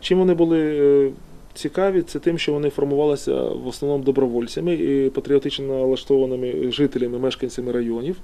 Чим вони були цікаві, це тим, що вони формувалися в основному добровольцями і патріотично налаштованими жителями, мешканцями районів,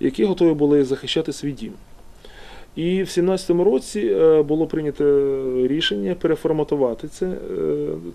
які готові були захищати свій дім. І в 17-му році е, було прийнято рішення переформатувати це, е,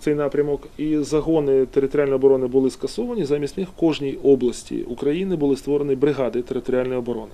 цей напрямок, і загони територіальної оборони були скасовані. Замість них в кожній області України були створені бригади територіальної оборони.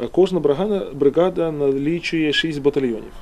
Е, Кожна бригада, налічує 6 батальйонів.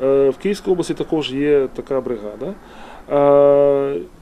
В Київській області також є така бригада.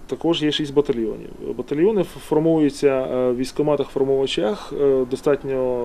Також є 6 батальйонів. Батальйони формуються е, в військоматах-формувачах е, достатньо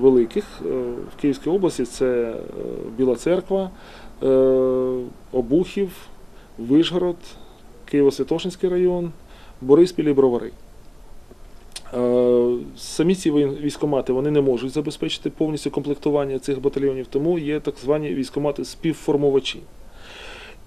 великих. Е, В Київській області це Біла Церква, Обухів, Вишгород, Києво-Святошинський район, Бориспіль і Бровари. Самі ці військомати вони не можуть забезпечити повністю комплектування цих батальйонів, тому є так звані військомати співформувачі.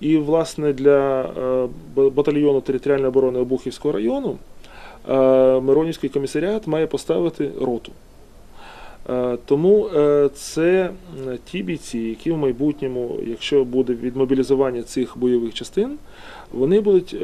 І, власне, для е, батальйону територіальної оборони Обухівського району е, Миронівський комісаріат має поставити роту. Е, Тому це ті бійці, які в майбутньому, якщо буде відмобілізування цих бойових частин, вони будуть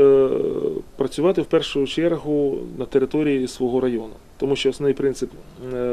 працювати в першу чергу на території свого району. Тому що основний принцип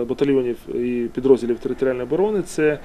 батальйонів і підрозділів територіальної оборони це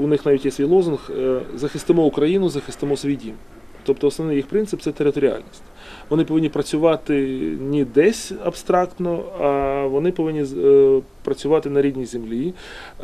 у них навіть є свій лозунг е, захистимо Україну, захистимо свій дім. Тобто основний їх принцип це територіальність. Вони повинні працювати не десь абстрактно, а вони повинні е, працювати на рідній землі,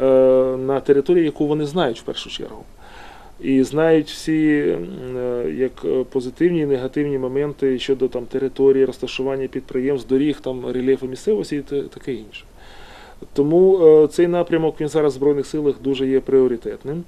е, на території, яку вони знають в першу чергу. І знають всі е, як е, позитивні і негативні моменти щодо там, території, розташування підприємств, доріг, там, рельєфу місцевості і таке інше. Тому е, цей напрямок він зараз в Збройних силах дуже є пріоритетним.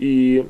І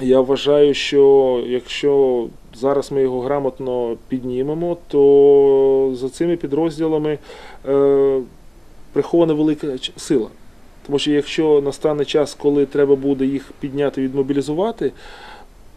я вважаю, що якщо зараз ми його грамотно піднімемо, то за цими підрозділами е, прихована велика сила. Тому що якщо настане час, коли треба буде їх підняти, відмобілізувати,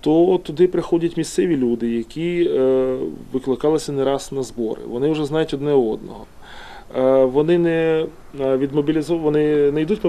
то туди приходять місцеві люди, які е, викликалися не раз на збори. Вони вже знають одне одного. Е, Вони не е, відмобілізов... вони не йдуть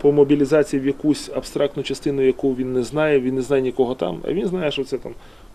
по мобілізації в якусь абстрактну частину, яку він не знає, він не знає нікого там, а він знає, що це там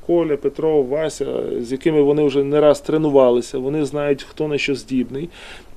Коля, Петро, Вася, з якими вони вже не раз тренувалися, вони знають, хто на що здібний,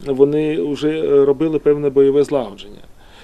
вони вже е, робили певне бойове злагодження.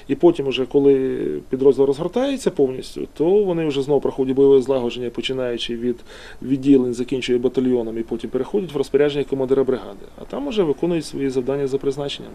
І потім, уже, коли підрозділ розгортається повністю, то вони вже знову проходять бойове злагодження, починаючи від відділень, закінчує батальйоном, і потім переходять в розпорядження командира бригади. А там вже виконують свої завдання за призначенням.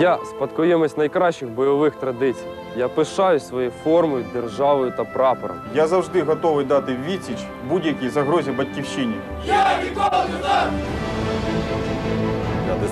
Я спадкоємець найкращих бойових традицій. Я пишаюсь своєю формою, державою та прапором. Я завжди готовий дати відсіч будь-якій загрозі батьківщині. Я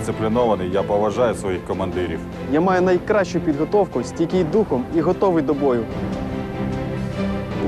дисциплінований, я поважаю своїх командирів. Я маю найкращу підготовку, стійкий духом і готовий до бою.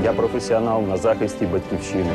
Я професіонал на захисті батьківщини.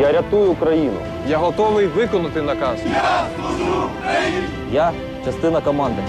Я рятую Україну. Я готовий виконати наказ. Я служу Україні! Я частина команди.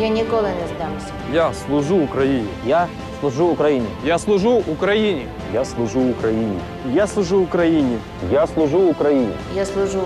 Я ніколи не здамся. Я служу Україні. Я служу Україні. Я служу Україні. Я служу Україні. Я служу Україні. Я служу Україні. Я служу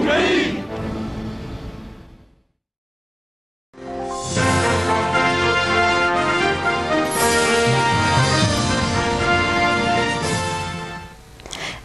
Україні.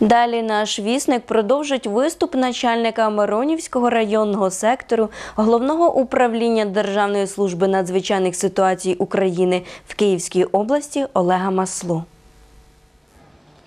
Далі наш вісник продовжить виступ начальника Миронівського районного сектору головного управління Державної служби надзвичайних ситуацій України в Київській області Олега Масло.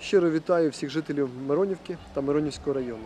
Щиро вітаю всіх жителів Миронівки та Миронівського району.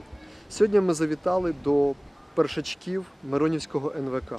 Сьогодні ми завітали до першачків Миронівського НВК.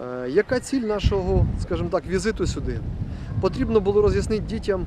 Е, Яка ціль нашого, скажімо так, візиту сюди? Потрібно було роз'яснити дітям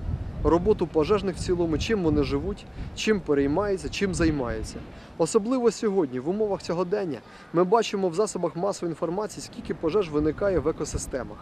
роботу пожежних в цілому, чим вони живуть, чим переймаються, чим займаються. Особливо сьогодні, в умовах сьогодення, ми бачимо в засобах масової інформації, скільки пожеж виникає в екосистемах.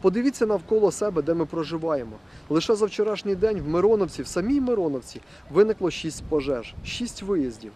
Подивіться навколо себе, де ми проживаємо. Лише за вчорашній день в Мироновці, в самій Мироновці, виникло 6 пожеж, 6 виїздів.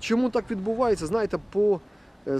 Чому так відбувається? Знаєте, по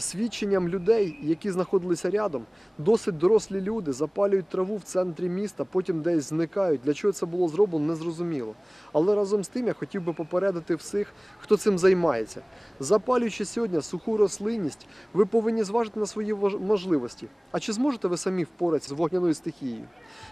свідченням людей, які знаходилися рядом, досить дорослі люди запалюють траву в центрі міста, потім десь зникають. Для чого це було зроблено, незрозуміло. Але разом з тим я хотів би попередити всіх, хто цим займається. Запалюючи сьогодні суху рослинність, ви повинні зважити на свої можливості. А чи зможете ви самі впоратися з вогняною стихією?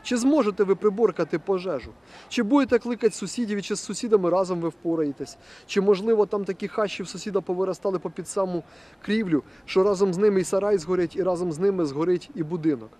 Чи зможете ви приборкати пожежу? Чи будете кликати сусідів і чи з сусідами разом ви впораєтесь? Чи можливо там такі хащі в сусіда повиростали по під саму крівлю, що разом з ними і сарай згорить, і разом з ними згорить і будинок?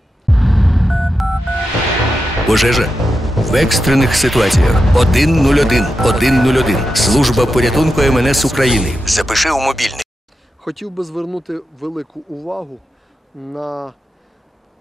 Пожежа в екстрених ситуаціях 101 101. Служба порятунку МНС України. Запиши у мобільний. Хотів би звернути велику увагу на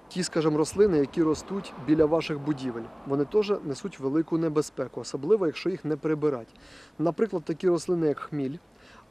ті, скажімо, рослини, які ростуть біля ваших будівель. Вони теж несуть велику небезпеку, особливо якщо їх не прибирати. Наприклад, такі рослини, як хміль,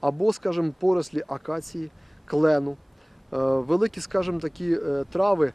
або, скажімо, порослі акації, клену, е, великі, скажімо, такі е, трави,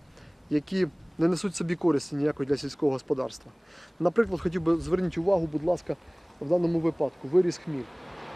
які не несуть собі користі ніякої для сільського господарства. Наприклад, хотів би звернути увагу, будь ласка, в даному випадку виріс хміль.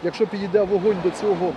Якщо підійде вогонь до цього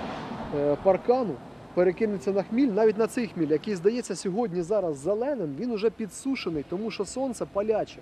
е, паркану, перекинеться на хміль, навіть на цей хміль, який здається сьогодні зараз зеленим, він уже підсушений, тому що сонце паляче.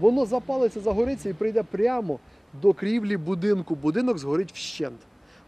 Воно запалиться, загориться і прийде прямо до крівлі будинку. Будинок згорить вщент.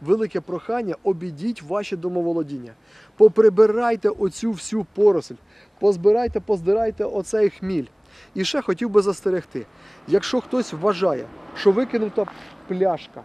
Велике прохання, обійдіть ваші домоволодіння. Поприбирайте оцю всю поросль, позбирайте, поздирайте оцей хміль. І ще хотів би застерегти, якщо хтось вважає, що викинута пляшка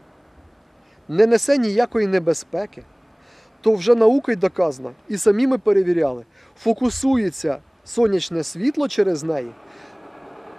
не несе ніякої небезпеки, то вже наукою доказано, і самі ми перевіряли, фокусується сонячне світло через неї,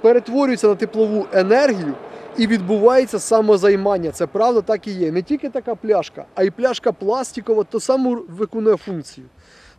перетворюється на теплову енергію і відбувається самозаймання. Це правда так і є. Не тільки така пляшка, а й пляшка пластикова, то саму виконує функцію.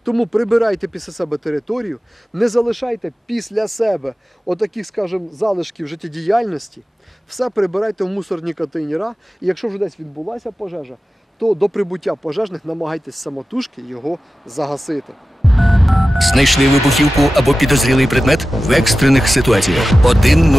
Тому прибирайте після себе територію, не залишайте після себе отаких, скажімо, залишків життєдіяльності. Все прибирайте в мусорні контейнера, і якщо вже десь відбулася пожежа, то до прибуття пожежних намагайтесь самотужки його загасити. Знайшли вибухівку або підозрілий предмет в екстрених ситуаціях 101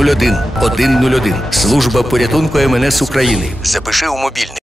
101. Служба порятунку МНС України. Запиши у мобільний.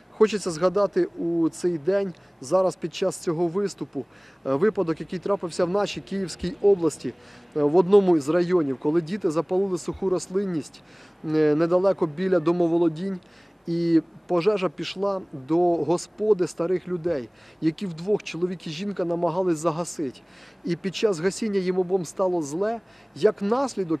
Хочеться згадати у цей день, зараз під час цього виступу, е, випадок, який трапився в нашій Київській області е, в одному із районів, коли діти запалили суху рослинність е, недалеко біля домоволодінь. І пожежа пішла до господи старих людей, які вдвох чоловік і жінка намагались загасити. І під час гасіння їм обом стало зле. Як наслідок,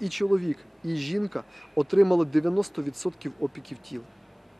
і чоловік, і жінка отримали 90% опіків тіл.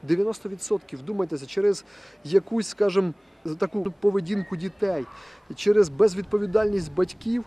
90%. Думайтеся, через якусь, скажімо, таку поведінку дітей, через безвідповідальність батьків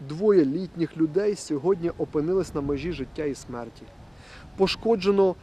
двоє літніх людей сьогодні опинились на межі життя і смерті. Пошкоджено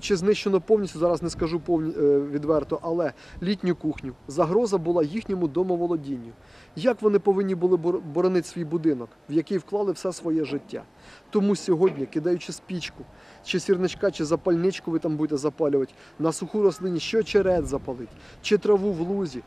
чи знищено повністю, зараз не скажу е, відверто, але літню кухню. Загроза була їхньому домоволодінню. Як вони повинні були боронити свій будинок, в який вклали все своє життя? Тому сьогодні, кидаючи спічку, чи сірничка, чи запальничку ви там будете запалювати, на суху рослині, що черед запалить, чи траву в лузі.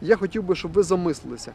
Я хотів би, щоб ви замислилися,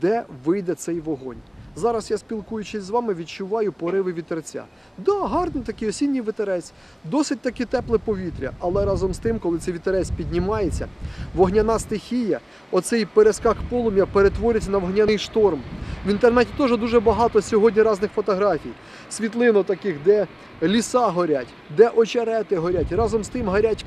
де вийде цей вогонь. Зараз я спілкуючись з вами, відчуваю пориви вітерця. Да, гарний такий осінній вітерець, досить таки тепле повітря, але разом з тим, коли цей вітерець піднімається, вогняна стихія, оцей перескак полум'я перетворюється на вогняний шторм. В інтернеті теж дуже багато сьогодні різних фотографій, світлин таких, де ліса горять, де очерети горять. Разом з тим горять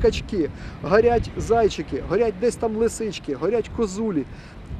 качки, горять зайчики, горять десь там лисички, горять козулі.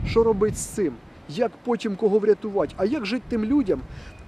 Що робить з цим? Як потім кого врятувати? А як жити тим людям,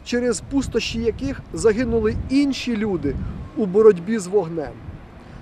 через пустощі яких загинули інші люди у боротьбі з вогнем?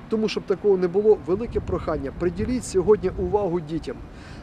Тому, щоб такого не було, велике прохання. Приділіть сьогодні увагу дітям.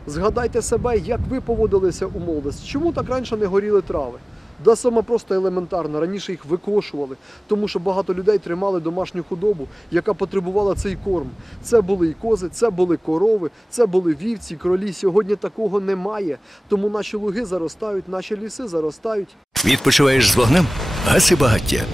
Згадайте себе, як ви поводилися у молодості. Чому так раніше не горіли трави? Да саме просто елементарно. Раніше їх викошували, тому що багато людей тримали домашню худобу, яка потребувала цей корм. Це були і кози, це були корови, це були вівці, кролі. Сьогодні такого немає. Тому наші луги заростають, наші ліси заростають. Відпочиваєш з вогнем? Гаси багаття.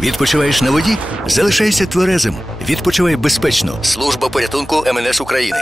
Відпочиваєш на воді? Залишайся тверезим. Відпочивай безпечно. Служба порятунку МНС України.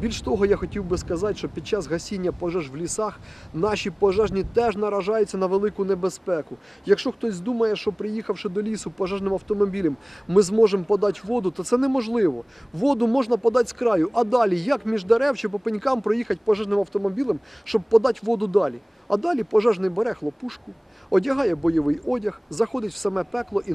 Більш того, я хотів би сказати, що під час гасіння пожеж в лісах наші пожежні теж наражаються на велику небезпеку. Якщо хтось думає, що приїхавши до лісу пожежним автомобілем, ми зможемо подати воду, то це неможливо. Воду можна подати з краю, а далі як між дерев чи по пенькам проїхати пожежним автомобілем, щоб подати воду далі. А далі пожежний бере хлопушку, одягає бойовий одяг, заходить в саме пекло і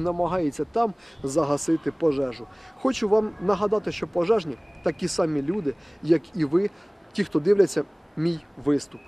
намагається там загасити пожежу. Хочу вам нагадати, що пожежні такі самі люди, як і ви, ті, хто дивляться мій виступ.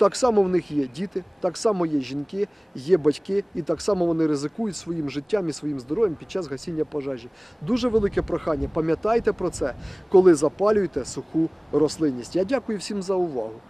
Так само в них є діти, так само є жінки, є батьки, і так само вони ризикують своїм життям і своїм здоров'ям під час гасіння пожежі. Дуже велике прохання. Пам'ятайте про це, коли запалюєте суху рослинність. Я дякую всім за увагу.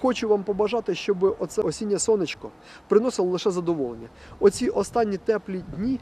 Хочу вам побажати, щоб оце осіннє сонечко приносило лише задоволення. Оці останні теплі дні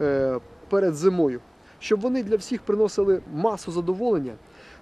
е, перед зимою, щоб вони для всіх приносили масу задоволення,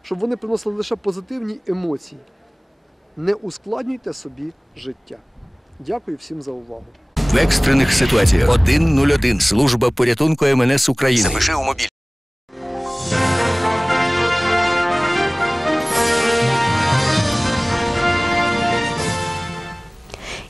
щоб вони приносили лише позитивні емоції. Не ускладнюйте собі життя. Дякую всім за увагу. В екстрених ситуаціях 101. Служба порятунку МНС України. Запиши у мобіль.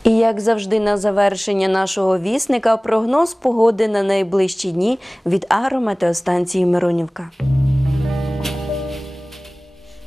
І як завжди, на завершення нашого вісника прогноз погоди на найближчі дні від агрометеостанції Миронівка.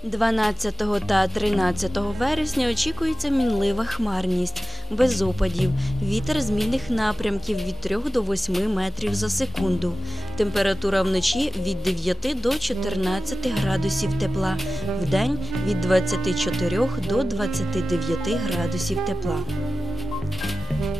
12 та 13 вересня очікується мінлива хмарність, без опадів, вітер змінних напрямків від 3 до 8 метрів за секунду. Температура вночі від 9 до 14 градусів тепла, вдень від 24 до 29 градусів тепла.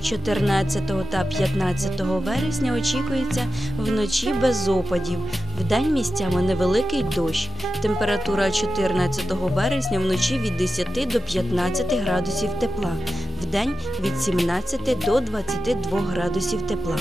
14 та 15 вересня очікується вночі без опадів, вдень місцями невеликий дощ. Температура 14 вересня вночі від 10 до 15 градусів тепла, вдень від 17 до 22 градусів тепла.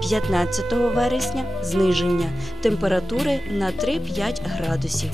15 вересня зниження температури на 3-5 градусів.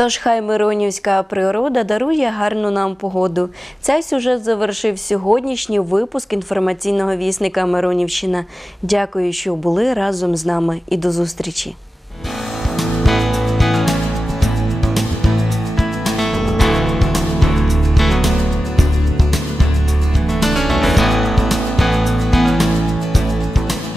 Тож хай Миронівська природа дарує гарну нам погоду. Цей сюжет завершив сьогоднішній випуск інформаційного вісника Миронівщина. Дякую, що були разом з нами і до зустрічі.